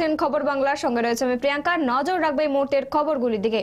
দেখছেন খবর বাংলার সঙ্গে রয়েছে আমি প্রিয়াঙ্কা। নজর রাখবে মুহূর্তের খবরগুলির দিকে।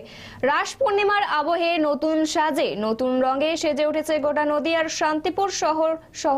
রাস পূর্ণিমার আবহে নতুন সাজে, নতুন রঙে সেজে উঠেছে গোটা নদীয়ার শান্তিপুর শহর সহ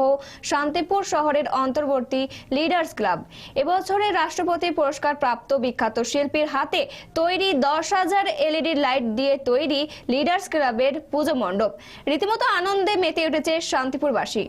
শান্তিপুর শহরের অন্তর্বর্তী লিডার্স ক্লাব। এবছরের রাষ্ট্রপতি পুরস্কার প্রাপ্ত বিখ্যাত শিল্পীর হাতে তৈরি দশ হাজার এলইডি লাইট দিয়ে তৈরি লিডার্স ক্লাবের পুজো মণ্ডপ। রীতিমতো আনন্দে মেতে উঠেছে শান্তিপুরবাসী।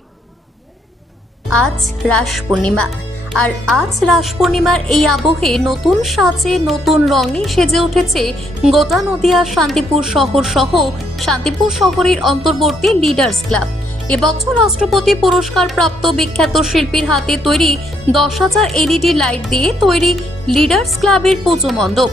আজ রাস পূর্ণিমা। আর আজ রাস পূর্ণিমার এই আবহে নতুন সাজে, নতুন রঙে সেজে উঠেছে গোটা নদিয়ার শান্তিপুর শহর সহ শান্তিপুর শহরের অন্তর্বর্তী লিডার্স ক্লাব এবছর রাষ্ট্রপতি পুরস্কার প্রাপ্ত বিখ্যাত শিল্পীর হাতে তৈরি দশ হাজার এলইডি লাইট দিয়ে তৈরি লিডার্স ক্লাবের পুজো মণ্ডপ।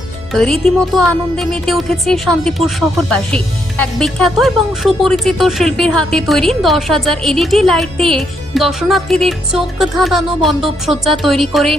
রীতিমতো আনন্দে মেতে উঠেছে শান্তিপুর শহরবাসী। এক বিখ্যাত এবং সুপরিচিত শিল্পীর হাতে তৈরি দশ হাজার এলইডি লাইট দিয়ে দর্শনার্থীদের চোখ ধাঁধানো মণ্ডপ সজ্জা তৈরি করে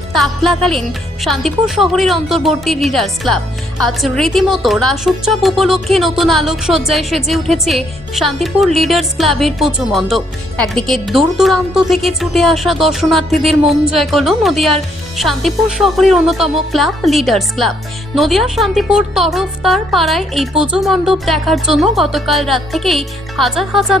তাক লাগালেন শান্তিপুর শহরের অন্তর্বর্তী লিডার্স ক্লাব। আজ রীতিমতো রাস উৎসব উপলক্ষে নতুন আলোক সজ্জায় সেজে উঠেছে শান্তিপুর লিডার্স ক্লাবের পুজো মণ্ডপ। একদিকে দূর দূরান্ত থেকে ছুটে আসা দর্শনার্থীদের মন জয় করল নদিয়ার শান্তিপুর শহরের অন্যতম ক্লাব লিডার্স ক্লাব। নদিয়ার শান্তিপুর তরফদার পাড়ায় এই পুজো মণ্ডপ দেখার জন্য গতকাল রাত থেকেই হাজার হাজার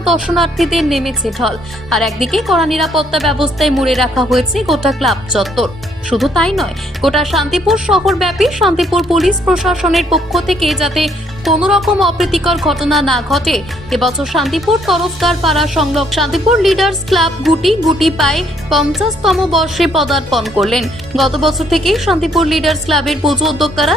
দর্শনার্থীদের নেমেছে ঢল। আর একদিকে কড়া নিরাপত্তা ব্যবস্থায় মুড়ে রাখা হয়েছে গোটা ক্লাব চত্বর। শুধু তাই নয় গোটা শান্তিপুর শহরব্যাপী শান্তিপুর পুলিশ প্রশাসনের পক্ষ থেকে যাতে কোনো রকম অপ্রীতিকর ঘটনা না ঘটে, এবছর শান্তিপুর তরফদার পাড়া সংলগ্ন শান্তিপুর লিডার্স ক্লাব গুটি গুটি পায় পঞ্চাশতম বর্ষে পদার্পণ করলেন। গত বছর থেকে শান্তিপুর লিডার্স ক্লাবের পুজো উদ্যোক্তারা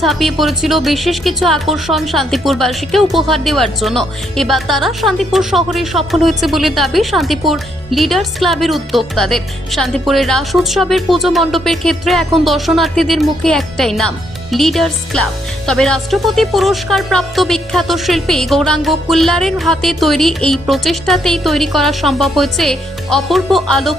ঝাঁপিয়ে পড়েছিল বিশেষ কিছু আকর্ষণ শান্তিপুরবাসীকে উপহার দেওয়ার জন্য। এবার তারা শান্তিপুর শহরে সফল হয়েছে বলে দাবি শান্তিপুর লিডার্স ক্লাবের উদ্যোক্তাদের। শান্তিপুরের রাস উৎসবের পুজো মণ্ডপের ক্ষেত্রে এখন দর্শনার্থীদের মুখে একটাই নাম লিডার্স ক্লাব। তবে রাষ্ট্রপতি পুরস্কার প্রাপ্ত বিখ্যাত শিল্পী গৌরাঙ্গ কুল্লারের হাতে তৈরি এই প্রচেষ্টাতেই তৈরি করা সম্ভব হয়েছে অপূর্ব আলোক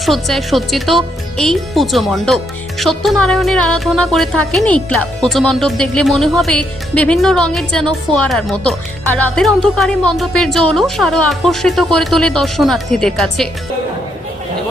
সজ্জায় সজ্জিত এই পুজো মণ্ডপ। সত্যনারায়ণের আরাধনা করে থাকেন এই ক্লাব। পুজো মণ্ডপ দেখলে মনে হবে বিভিন্ন রঙের যেন ফোয়ারার মতো। আর রাতের অন্ধকারে মণ্ডপের জলও আরও আকর্ষিত করে তোলে দর্শনার্থীদের কাছে।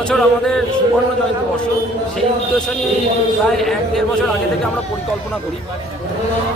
এবছর আমাদের সুবর্ণ জয়ন্তী বর্ষ। সেই উদ্দেশ্য নিয়ে প্রায় এক দেড় বছর আগে থেকে আমরা পরিকল্পনা করি।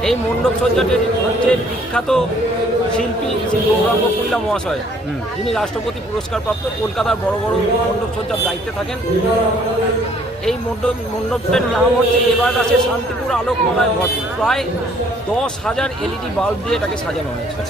এই মণ্ডপ সজ্জাটি হচ্ছে বিখ্যাত শিল্পী শ্রী গৌরাঙ্গ কুল্লা মহাশয়। যিনি রাষ্ট্রপতি পুরস্কারপ্রাপ্ত কলকাতার বড় বড় মণ্ডপ সজ্জার দায়িত্বে থাকেন। এই মণ্ডপ মণ্ডপের নাম হচ্ছে এবার আছে শান্তিপুর আলোক আলোকমালায়। ভরপুর প্রায় দশ হাজার এলইডি বাল্ব দিয়ে এটাকে সাজানো হয়েছে।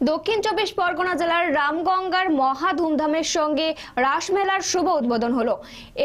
দক্ষিণ চব্বিশ পরগনা জেলার রামগঙ্গার মহা ধুমধামের সঙ্গে রাসমেলার শুভ উদ্বোধন হলো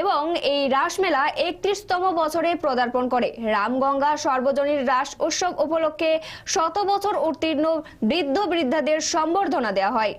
এবং এই রাসমেলা একত্রিশতম বছরে পদার্পণ করে। রামগঙ্গা সর্বজনীন রাস উৎসব উপলক্ষে শত বছর উত্তীর্ণ বৃদ্ধ বৃদ্ধাদের সম্বর্ধনা দেওয়া হয়।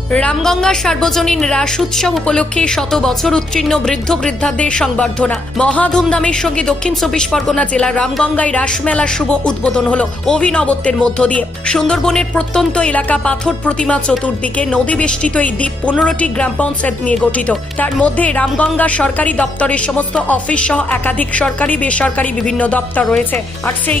রামগঙ্গা সার্বজনীন রাস উৎসব উপলক্ষে শত বছর উত্তীর্ণ বৃদ্ধ বৃদ্ধাদের সংবর্ধনা। মহা ধুমধামের সঙ্গে দক্ষিণ চব্বিশ পরগনা জেলার রামগঙ্গায় রাসমেলার শুভ উদ্বোধন হলো অভিনবত্বের মধ্য দিয়ে। সুন্দরবনের প্রত্যন্ত এলাকা পাথর প্রতিমা চতুর্দিকে নদী বেষ্টিত এই দ্বীপ পনেরোটি গ্রাম পঞ্চায়েত নিয়ে গঠিত। তার মধ্যে রামগঙ্গা সরকারি দপ্তরের সমস্ত অফিস সহ একাধিক সরকারি, বেসরকারি বিভিন্ন দপ্তর রয়েছে। আর সেই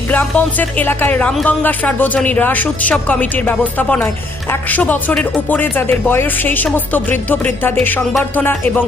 গ্রাম পঞ্চায়েত এলাকায় রামগঙ্গা সার্বজনীন রাস উৎসব কমিটির ব্যবস্থাপনায় একশো বছরের উপরে যাদের বয়স সেই সমস্ত বৃদ্ধ বৃদ্ধাদের সংবর্ধনা এবং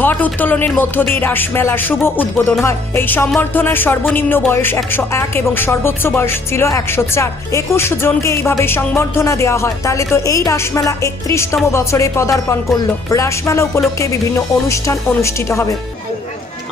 ঘট উত্তোলনের মধ্য দিয়ে রাসমেলার শুভ উদ্বোধন হয়। এই সম্বর্ধনার সর্বনিম্ন বয়স একশো এক এবং সর্বোচ্চ বয়স ছিল একশো চার। একুশ জনকে এইভাবে সংবর্ধনা দেওয়া হয়। তাহলে তো এই রাসমেলা একত্রিশতম বছরে পদার্পণ করল। রাসমেলা উপলক্ষে বিভিন্ন অনুষ্ঠান অনুষ্ঠিত হবে।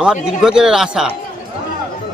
আমার দীর্ঘদিনের আশা,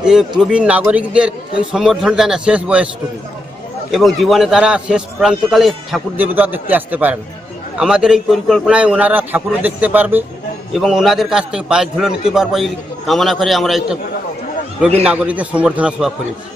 যে প্রবীণ নাগরিকদের সম্বর্ধনা দেয় না শেষ বয়সটুকু। এবং জীবনে তারা শেষ প্রান্তকালে ঠাকুর দেবতা দেখতে আসতে পারে না আমাদের এই পরিকল্পনায় ওনারা ঠাকুরও দেখতে পারবে এবং ওনাদের কাছ থেকে পায়ে ধুলো নিতে পারব এই কামনা করে আমরা একটা প্রবীণ নাগরিকদের সম্বর্ধনা সভা করেছি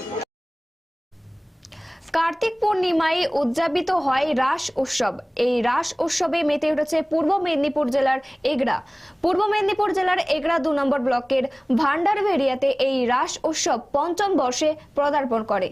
কার্তিক পূর্ণিমায় উদযাপিত হয় রাস উৎসব। এই রাস উৎসবে মেতে উঠেছে পূর্ব মেদিনীপুর জেলার এগড়া। পূর্ব মেদিনীপুর জেলার এগড়া দু নম্বর ব্লকের ভান্ডারভেরিয়াতে এই রাস উৎসব পঞ্চম বর্ষে পদার্পণ করে।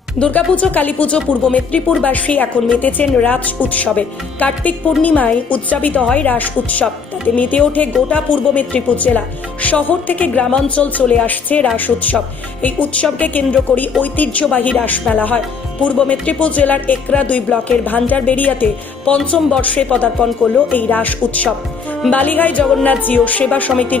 দুর্গাপুজো, কালীপুজো, পূর্ব মেদিনীপুরবাসী এখন মেতেছেন রাজ উৎসবে। কার্তিক পূর্ণিমায় উদযাপিত হয় রাস উৎসব। তাতে মেতে ওঠে গোটা পূর্ব মেদিনীপুর জেলা। শহর থেকে গ্রামাঞ্চল চলে আসছে রাস উৎসব। এই উৎসবকে কেন্দ্র করে ঐতিহ্যবাহী রাস মেলা হয়। পূর্ব মেদিনীপুর জেলার একরা দুই ব্লকের ভান্ডার বেরিয়াতে পঞ্চম বর্ষে পদার্পণ করল এই রাস উৎসব। বালিগাই জগন্নাথ জিও সেবা সমিতির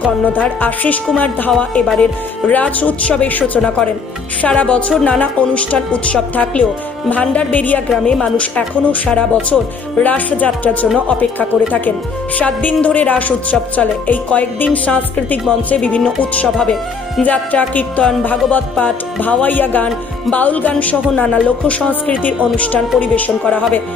কর্ণধার আশিস কুমার ধাওয়া এবারের রাজ উৎসবের সূচনা করেন। সারা বছর নানা অনুষ্ঠান উৎসব থাকলেও ভান্ডারবেরিয়া গ্রামে মানুষ এখনও সারা বছর রাস যাত্রার জন্য অপেক্ষা করে থাকেন। সাত দিন ধরে রাস উৎসব চলে। এই কয়েকদিন সাংস্কৃতিক মঞ্চে বিভিন্ন উৎসব হবে। যাত্রা, কীর্তন, ভাগবত পাঠ, ভাওয়াইয়া গান, বাউল গান সহ নানা লোক সংস্কৃতির অনুষ্ঠান পরিবেশন করা হবে।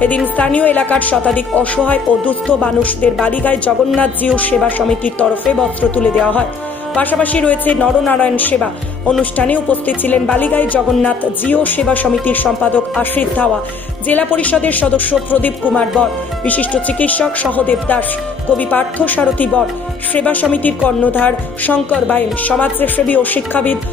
এদিন স্থানীয় এলাকার শতাধিক অসহায় ও দুস্থ মানুষদের বালিগায় জগন্নাথ জিও সেবা সমিতির তরফে বস্ত্র তুলে দেওয়া হয়। পাশাপাশি রয়েছে নরনারায়ণ সেবা। অনুষ্ঠানে উপস্থিত ছিলেন বালিগাই জগন্নাথ জিও সেবা সমিতির সম্পাদক আশ্রিত ধাওয়া, জেলা পরিষদের সদস্য প্রদীপ কুমার বর, বিশিষ্ট চিকিৎসক সহদেব দাস, কবি পার্থ সারথী বর, সেবা সমিতির কর্ণধার শঙ্কর বায়েন সমাজসেবী ও শিক্ষাবিদ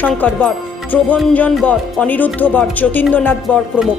শঙ্কর বর। প্রভঞ্জন বর অনিরুদ্ধ বর যতীন্দ্রনাথ বর প্রমুখ।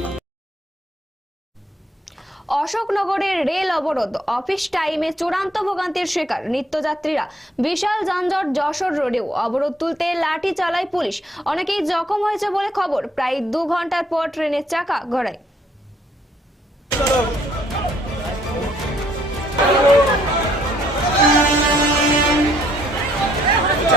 অশোকনগরের রেল অবরোধ অফিস টাইমে চূড়ান্ত ভোগান্তির শিকার নিত্যযাত্রীরা। বিশাল যানজট যশোর রোডেও অবরোধ তুলতে লাঠি চালায় পুলিশ। অনেকেই জখম হয়েছে বলে খবর প্রায় দু ঘণ্টার পর ট্রেনের চাকা গড়ায়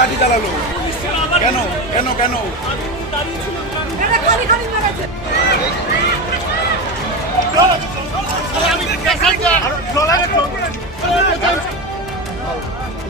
লাঠি চালালো? কেন? কেন কেন?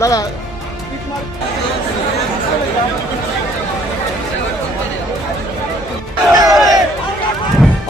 দাদা।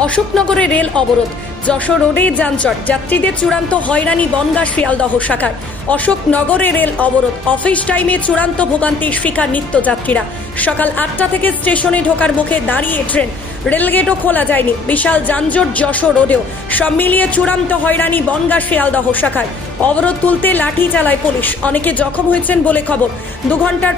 অশোকনগরে রেল অবরোধ। যশোর রোডে যানজট। যাত্রীদের চূড়ান্ত হয়রানি বনগা শিয়ালদহ শাখার। অশোকনগরে রেল অবরোধ। অফিস টাইমে চূড়ান্ত ভোগান্তির শিকার নিত্যযাত্রীরা। সকাল আটটা থেকে স্টেশনে ঢোকার মুখে দাঁড়িয়ে ট্রেন। রেলগেটও খোলা যায়নি। বিশাল যানজট যশোর রোডেও। সব মিলিয়ে চূড়ান্ত হয়রানি বনগা শিয়ালদহ শাখায়। অবরোধ তুলতে লাঠি চালায় পুলিশ। অনেকে জখম হয়েছেন বলে খবর। দু ঘণ্টার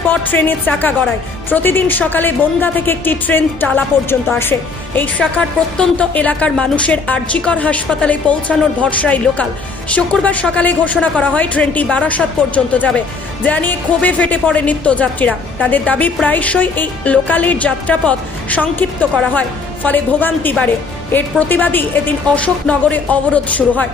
পর ট্রেনের চাকা গড়ায়। প্রতিদিন সকালে বনগা থেকে একটি ট্রেন টালা পর্যন্ত আসে। এই শাখার প্রত্যন্ত এলাকার মানুষের আর্জিকর হাসপাতালে পৌঁছানোর ভরসায় লোকাল। শুক্রবার সকালে ঘোষণা করা হয় ট্রেনটি বারাসাত পর্যন্ত যাবে, যা নিয়ে ক্ষোভে ফেটে পড়ে নিত্যযাত্রীরা। তাদের দাবি প্রায়শই এই লোকালের যাত্রাপথ সংক্ষিপ্ত করা হয়, ফলে ভোগান্তি বাড়ে। এর প্রতিবাদী এদিন অশোকনগরে অবরোধ শুরু হয়।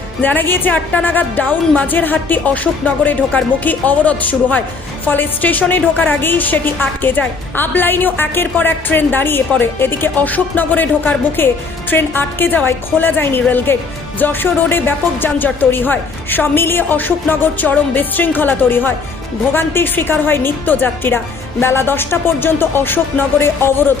জানা গিয়েছে, আটটা নাগাদ ডাউন মাঝের হাটটি অশোকনগরে ঢোকার মুখে অবরোধ শুরু হয়। ফলে স্টেশনে ঢোকার আগেই সেটি আটকে যায়। আপ লাইনেও একের পর এক ট্রেন দাঁড়িয়ে পড়ে। এদিকে অশোকনগরে ঢোকার মুখে ট্রেন আটকে যাওয়ায় খোলা যায়নি রেলগেট। যশোর রোডে ব্যাপক যানজট তৈরি হয়। সব মিলিয়ে অশোকনগর চরম বিশৃঙ্খলা তৈরি হয়। ভোগান্তির শিকার হয় নিত্যযাত্রীরা। বেলা দশটা পর্যন্ত অশোকনগরে অবরোধ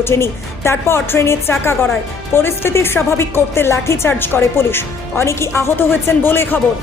ওঠেনি। তারপর ট্রেনের চাকা গড়ায়। পরিস্থিতি স্বাভাবিক করতে লাঠিচার্জ করে পুলিশ। অনেকেই আহত হয়েছেন বলে খবর।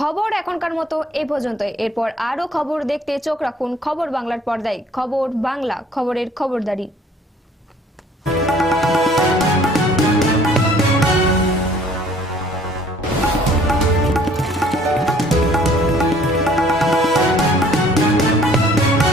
খবর এখনকার মতো এ পর্যন্তই। এরপর আরও খবর দেখতে চোখ রাখুন খবর বাংলার পর্দায়। খবর বাংলা, খবরের খবরদারি।